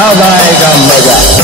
आएगा मजा